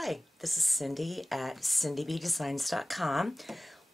Hi, this is Cindy at cindybdesigns.com.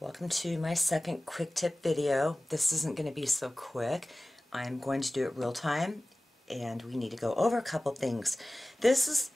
Welcome to my second quick tip video. This isn't going to be so quick. I'm going to do it real time and we need to go over a couple things. This is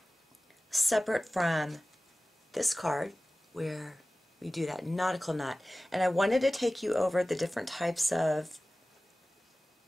separate from this card where we do that nautical knot and I wanted to take you over the different types of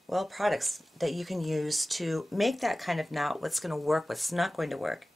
well products that you can use to make that kind of knot, what's going to work, what's not going to work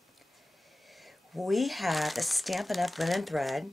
we have a Stampin' Up! linen thread,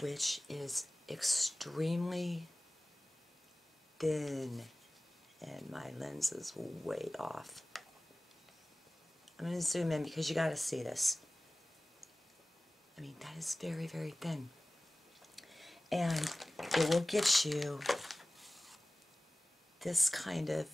which is extremely thin, and my lens is way off. I'm going to zoom in because you got to see this. I mean, that is very, very thin. And it will get you this kind of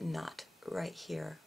knot right here.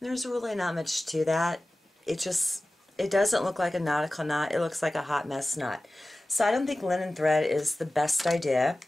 There's really not much to that it just, it doesn't look like a nautical knot. It looks like a hot mess knot. So I don't think linen thread is the best idea.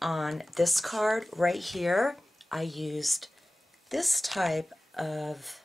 On this card right here, I used this type of,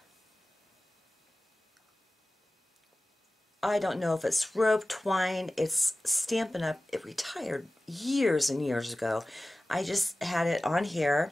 I don't know if it's rope twine, it's Stampin' Up, it retired years and years ago. I just had it on here,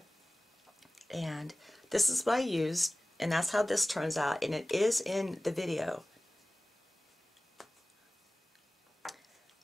and this is what I used and that's how this turns out and it is in the video.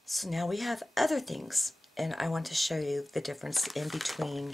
So now we have other things and I want to show you the difference in between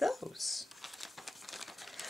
those.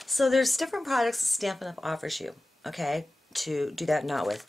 So there's different products that Stampin' Up! offers you okay to do that knot with.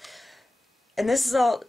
And this is all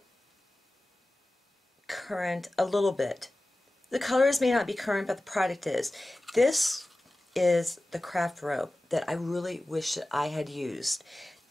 current a little bit. The colors may not be current but the product is. This is the Kraft rope that I really wish that I had used.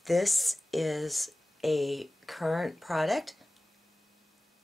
This is a current product.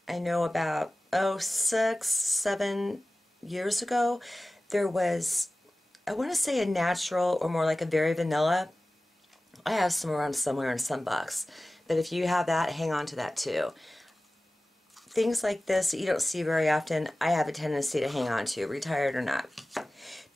I know about, oh, six, seven years ago, there was, I want to say a natural or more like a very vanilla. I have some around somewhere in some box. But if you have that, hang on to that too. Things like this that you don't see very often, I have a tendency to hang on to, retired or not.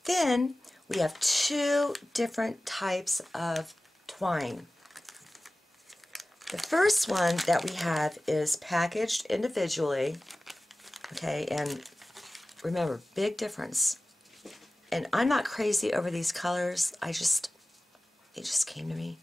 Then we have two different types of twine. The first one that we have is packaged individually, okay, and remember, big difference. And I'm not crazy over these colors, I just, it just came to me.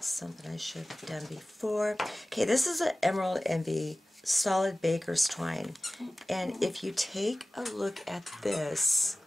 Something I should have done before. Okay, this is an Emerald Envy solid baker's twine. And if you take a look at this,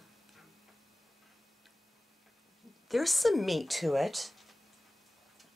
there's some meat to it.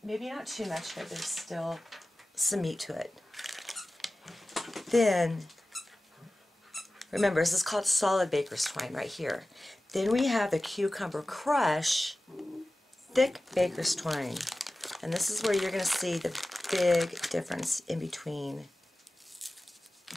Maybe not too much, but there's still some meat to it. Then, remember, this is called solid baker's twine right here. Then we have the Cucumber Crush thick baker's twine. And this is where you're going to see the big difference in between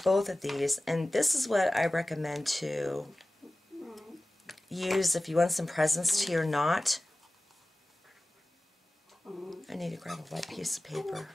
both of these and this is what I recommend to use if you want some presence to your knot. I need to grab a white piece of paper.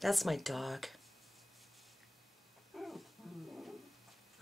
That's my dog.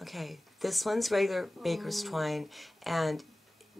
Okay, this one's regular baker's twine and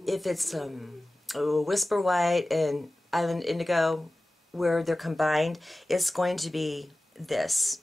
if it's um, Whisper White and Island Indigo where they're combined, it's going to be this.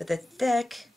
But the thick,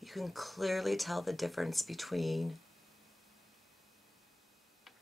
you can clearly tell the difference between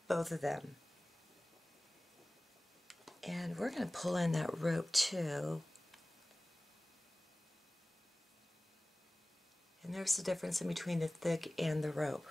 both of them. And we're going to pull in that rope too. And there's the difference in between the thick and the rope.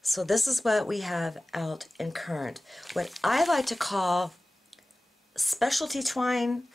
So this is what we have out in current. What I like to call specialty twine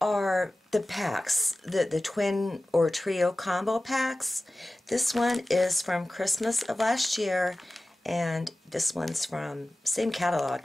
are the packs, the, the twin or trio combo packs. This one is from Christmas of last year, and this one's from same catalog,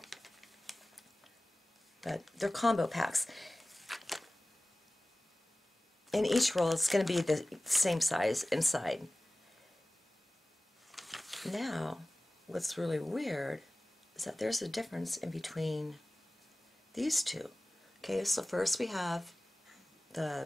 but they're combo packs. In each roll, it's going to be the same size inside. Now, what's really weird is that there's a difference in between these two. Okay, so first we have the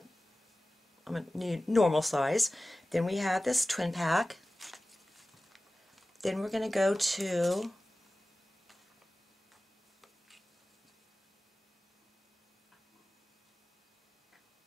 normal size. Then we have this twin pack. Then we're going to go to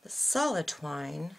the solid twine.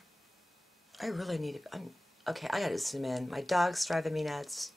I really need to, I'm, okay, I gotta zoom in. My dog's driving me nuts.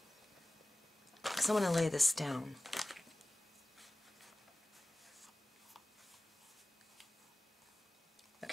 Because I want to lay this down.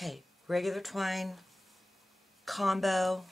Okay, regular twine, combo,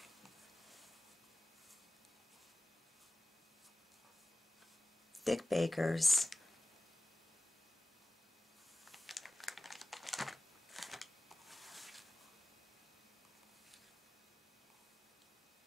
thick bakers,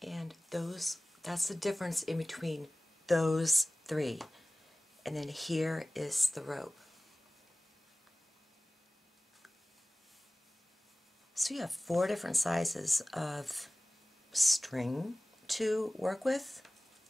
and those, that's the difference in between those three. And then here is the rope. So you have four different sizes of string to work with.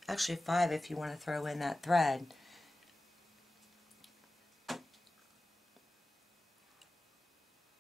Actually five if you want to throw in that thread.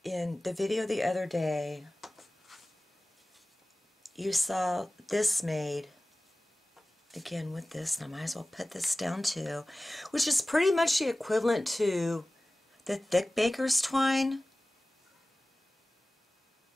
In the video the other day, you saw this made again with this, and I might as well put this down too, which is pretty much the equivalent to the thick baker's twine.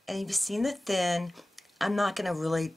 And you've seen the thin. I'm not going to really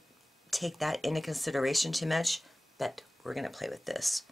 take that into consideration too much, but we're going to play with this.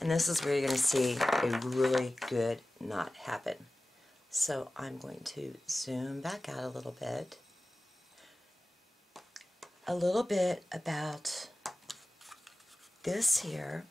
And this is where you're going to see a really good knot happen. So I'm going to zoom back out a little bit. A little bit about this here,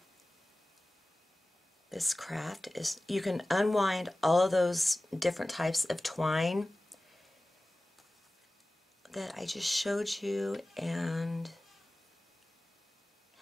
this craft is, you can unwind all of those different types of twine that I just showed you and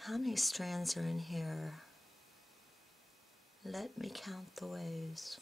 how many strands are in here? Let me count the ways.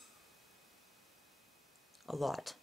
A lot.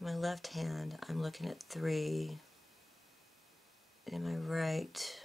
In my left hand, I'm looking at three. In my right,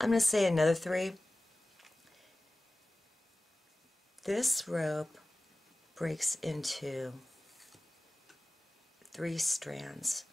I'm going to say another three. This rope breaks into three strands.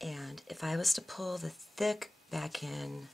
And if I was to pull the thick back in,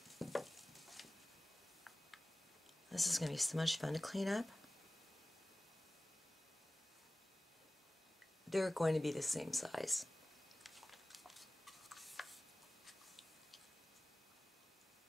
this is going to be so much fun to clean up. They're going to be the same size.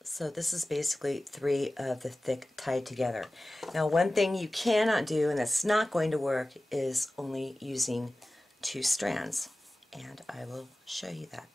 So this is basically three of the thick tied together. Now one thing you cannot do, and that's not going to work, is only using two strands. And I will show you that.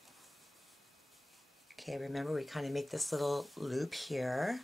Okay, remember we kind of make this little loop here,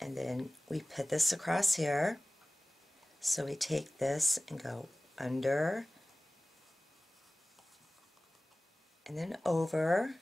and then we put this across here. So we take this and go under, and then over,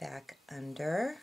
back under,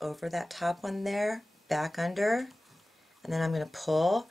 over that top one there, back under, and then I'm going to pull,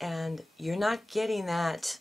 and you're not getting that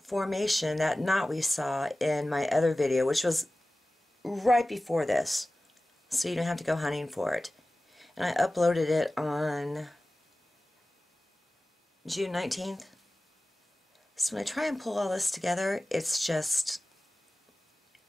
formation, that knot we saw in my other video, which was right before this, so you don't have to go hunting for it. And I uploaded it on June 19th. So when I try and pull all this together, it's just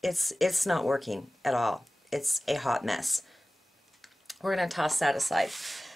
it's, it's not working at all. It's a hot mess. We're going to toss that aside.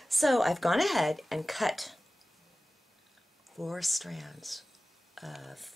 So I've gone ahead and cut four strands of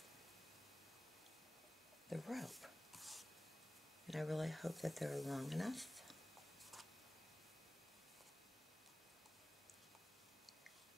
the rope. And I really hope that they're long enough.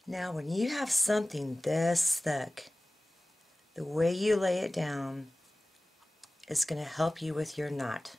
Now when you have something this thick, the way you lay it down is going to help you with your knot.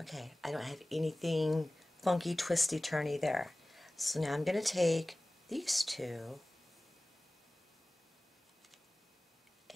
Okay, I don't have anything funky, twisty, turny there. So now I'm going to take these two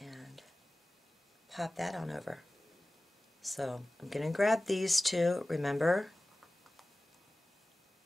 and pop that on over. So I'm going to grab these two, remember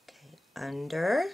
okay, under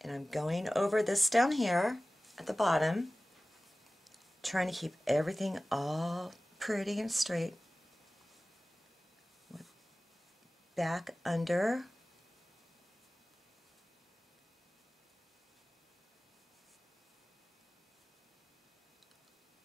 and I'm going over this down here at the bottom trying to keep everything all pretty and straight. Back under.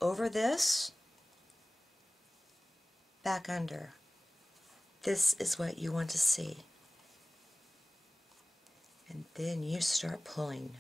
Over this. Back under. This is what you want to see. And then you start pulling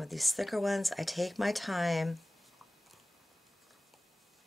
and with these thicker ones I take my time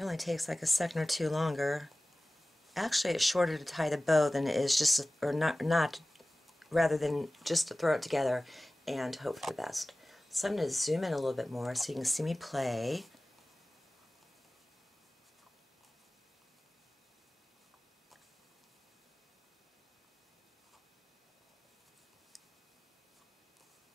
it only takes like a second or two longer. Actually, it's shorter to tie the bow than it is just, or not, not, rather than just to throw it together and hope for the best. So I'm going to zoom in a little bit more so you can see me play.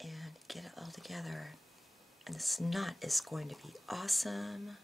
And get it all together. And this knot is going to be awesome.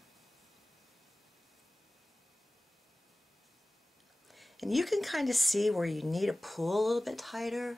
And you can kind of see where you need to pull a little bit tighter.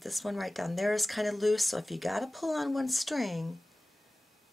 This one right down there is kind of loose, so if you got to pull on one string,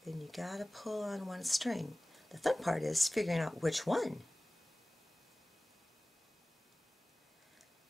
then you got to pull on one string. The fun part is figuring out which one.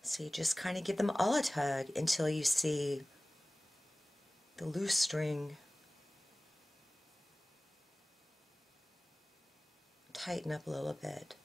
So you just kind of give them all a tug until you see the loose string tighten up a little bit.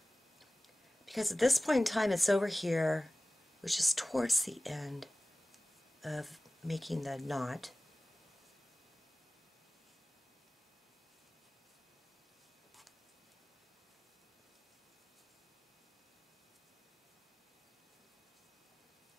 Because at this point in time it's over here which is towards the end of making the knot.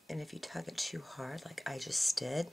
And if you tug it too hard like I just did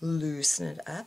loosen it up.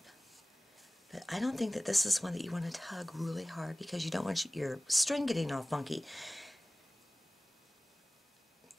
But I don't think that this is one that you want to tug really hard because you don't want your string getting all funky.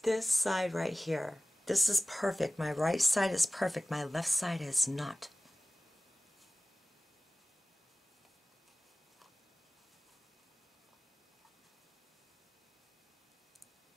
This side right here, this is perfect. My right side is perfect. My left side is not.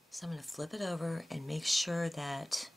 So I'm going to flip it over and make sure that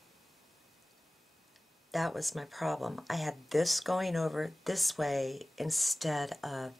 that was my problem. I had this going over this way instead of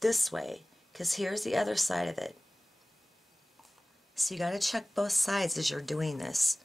this way because here's the other side of it. So you got to check both sides as you're doing this.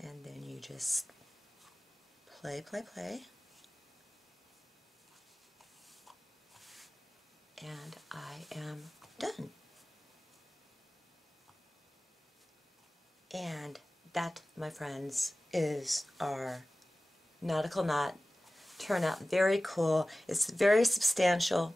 And then you just play, play, play. And I am done. And that, my friends, is our nautical knot. Turn out very cool. It's very substantial.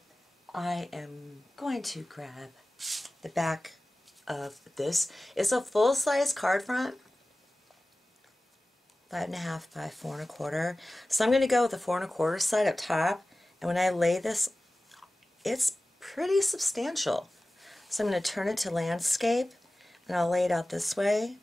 I am going to grab the back of this. It's a full-size card front, five and a half by four and a quarter. So I'm going to go with the four and a quarter side up top. And when I lay this, it's pretty substantial. So I'm going to turn it to landscape and I'll lay it out this way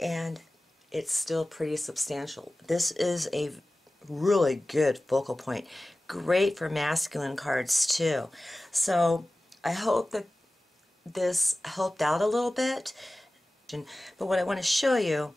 and it's still pretty substantial. This is a really good focal point. Great for masculine cards too. So I hope that this helped out a little bit. But what I want to show you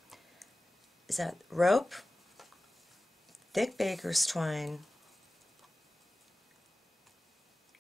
is that rope, thick baker's twine,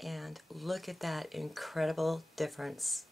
and look at that incredible difference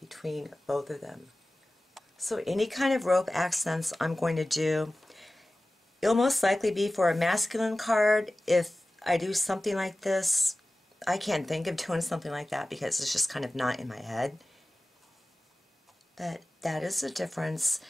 between both of them. So any kind of rope accents I'm going to do, it'll most likely be for a masculine card. If I do something like this, I can't think of doing something like that because it's just kind of not in my head. But that is the difference.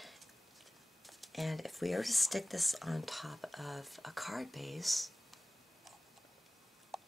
And if we were to stick this on top of a card base,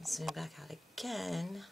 zoom back out again.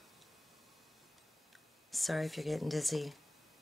Sorry if you're getting dizzy.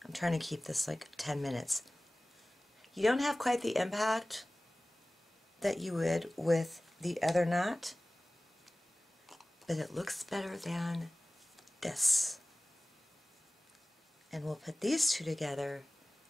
I'm trying to keep this like 10 minutes. You don't have quite the impact that you would with the other knot, but it looks better than this. And we'll put these two together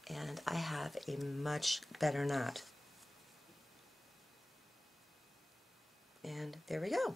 and I have a much better knot. And there we go.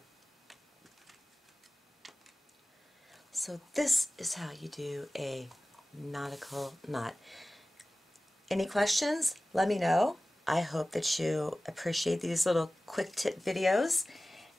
So this is how you do a nautical knot. Any questions? Let me know. I hope that you appreciate these little quick tip videos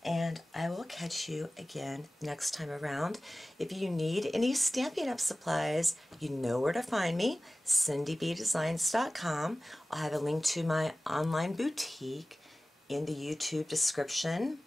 and I will catch you again next time around. If you need any Stampin' Up! supplies, you know where to find me, cindybdesigns.com. I'll have a link to my online boutique in the YouTube description,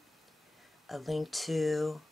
a link to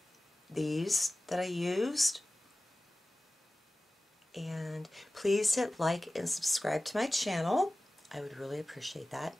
these that I used, and please hit like and subscribe to my channel. I would really appreciate that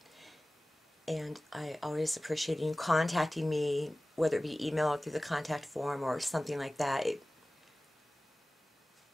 and I always appreciate you contacting me, whether it be email or through the contact form or something like that. It,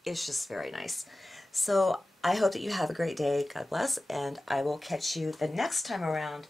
it's just very nice. So I hope that you have a great day. God bless, and I will catch you the next time around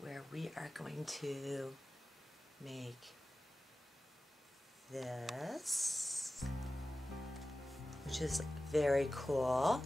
where we are going to make this, which is very cool.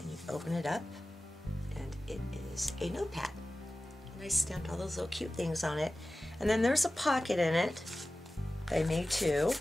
And you open it up, and it is a notepad. And I stamped all those little cute things on it. And then there's a pocket in it that I made too,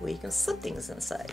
where you can slip things inside.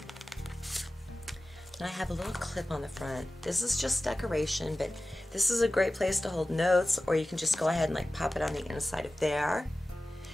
And I have a little clip on the front. This is just decoration, but this is a great place to hold notes, or you can just go ahead and like pop it on the inside of there.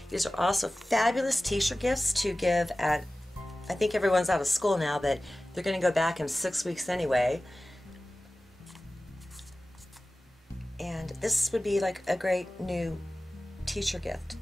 These are also fabulous t-shirt gifts to give at, I think everyone's out of school now, but they're going to go back in six weeks anyway. and this would be like a great new teacher gift.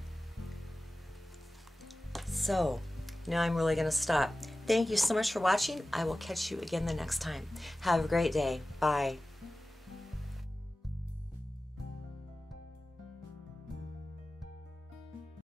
So now I'm really going to stop. Thank you so much for watching. I will catch you again the next time. Have a great day. Bye.